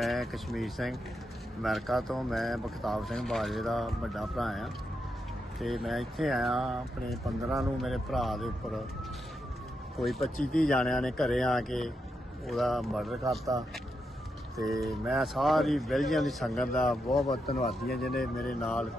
ਮੈਂ ਕਸ਼ਮੀਰ ਸਿੰਘ, ਅਮਰੀਕਾ ਤੋਂ ਮੈਂ ਬਖਤਾਵ ਸਿੰਘ ਬਾਜਵੇ ਦਾ ਵੱਡਾ ਭਰਾ ਆ ਤੇ ਮੈਂ ਇੱਥੇ ਆਇਆ ਆਪਣੇ 15 ਨੂੰ ਮੇਰੇ ਭਰਾ ਦੇ ਉੱਪਰ। ਕੋਈ 25 30 ਜਾਣਿਆਂ ਨੇ ਘਰੇ ਆ ਕੇ ਉਹਦਾ ਮਰਡਰ ਕਰਤਾ। ਤੇ ਮੈਂ ਸਾਰੀ ਬੈਲਜੀਅਮ ਦੀ ਸੰਗਤ ਦਾ ਬਹੁਤ ਬਹੁਤ ਧੰਨਵਾਦੀ ਹਾਂ, ਜਿਹਨੇ ਮੇਰੇ ਨਾਲ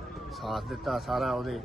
ਸਾਥ ਦਿੱਤਾ ਸਾਰਾ ਉਹਦੇ।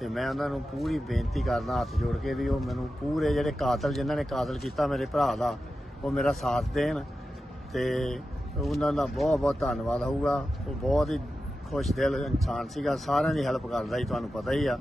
ਤੇ ਮੈਂ ਉਹਨਾਂ ਨੂੰ ਪੂਰੀ ਬੇਨਤੀ ਕਰਦਾ, ਹੱਥ ਜੋੜ ਕੇ ਵੀ ਉਹ ਮੈਨੂੰ ਪੂਰੇ ਜਿਹੜੇ ਕਾਤਲ, ਜਿਨ੍ਹਾਂ ਨੇ ਕਾਤਲ ਕੀਤਾ ਮੇਰੇ ਭਰਾ ਦਾ, ਉਹ ਮੇਰਾ ਸਾਥ ਦੇਣ। ਤੇ ਉਹਨਾਂ ਦਾ ਬਹੁਤ ਬਹੁਤ ਧੰਨਵਾਦ ਹੋਊਗਾ। ਉਹ ਬਹੁਤ ਹੀ ਖੁਸ਼ ਦਿਲ ਇਨਸਾਨ ਸੀਗਾ। ਸਾਰਿਆਂ ਦੀ ਹੈਲਪ ਕਰਦਾ ਸੀ, ਤੁਹਾਨੂੰ ਪਤਾ ਹੀ ਆ।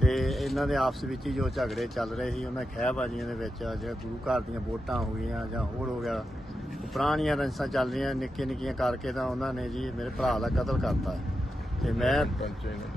ਤੇ ਇਹਨਾਂ ਦੇ ਆਪਸ ਵਿੱਚ ਹੀ ਜੋ ਝਗੜੇ ਚੱਲ ਰਹੇ ਸੀ, ਉਹਨਾਂ ਖਹਿਬਾਜ਼ੀਆਂ ਦੇ ਵਿੱਚ ਜਿਹੜਾ ਗੁਰੂ ਘਰ ਦੀਆਂ ਵੋਟਾਂ ਹੋ ਗਈਆਂ ਜਾਂ ਹੋਰ ਹੋ ਗਿਆ। ਪੁਰਾਣੀਆਂ ਰੰਸਾਂ ਚੱਲ ਰਹੀਆਂ, ਨਿੱਕੀਆਂ ਨਿੱਕੀਆਂ ਕਰਕੇ ਤਾਂ ਉਹਨਾਂ ਨੇ ਜੀ ਮੇਰੇ ਭਰਾ ਦਾ ਕਤਲ ਕਰਤਾ। ਤੇ ਮੈਂ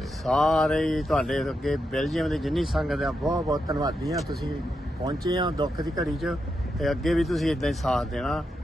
ਸਾਰੇ ਹੀ ਤੁਹਾਡੇ ਅੱਗੇ ਬੈਲਜੀਅਮ ਦੀ ਜਿੰਨੀ ਸੰਗਤ ਆ, ਬਹੁਤ ਬਹੁਤ ਧੰਨਵਾਦੀ ਆ। ਤੁਸੀਂ ਪਹੁੰਚੇ ਆ ਦੁੱਖ ਦੀ ਘੜੀ 'ਚ ਤੇ ਅੱਗੇ ਵੀ ਤੁਸੀਂ ਇਦਾਂ ਹੀ ਸਾਥ ਦੇਣਾ।